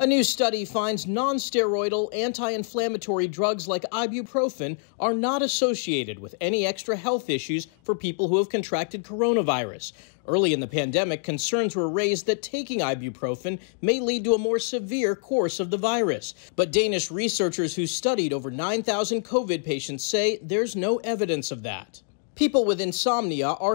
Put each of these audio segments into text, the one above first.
A new study finds non-steroidal anti-inflammatory drugs like ibuprofen are not associated with any extra health issues for people who have contracted coronavirus. Early in the pandemic, concerns were raised that taking ibuprofen may lead to a more severe course of the virus. But Danish researchers who studied over 9,000 COVID patients say there's no evidence of that. People with insomnia are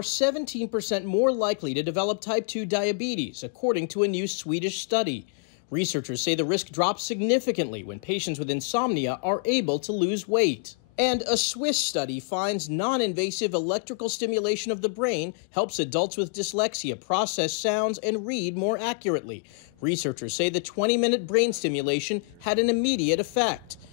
17% more likely to develop type 2 diabetes, according to a new Swedish study. Researchers say the risk drops significantly when patients with insomnia are able to lose weight. And a Swiss study finds non invasive electrical stimulation of the brain helps adults with dyslexia process sounds and read more accurately. Researchers say the 20 minute brain stimulation had an immediate effect.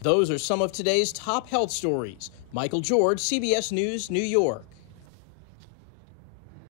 Those are some of today's top health stories. Michael George, CBS News, New York.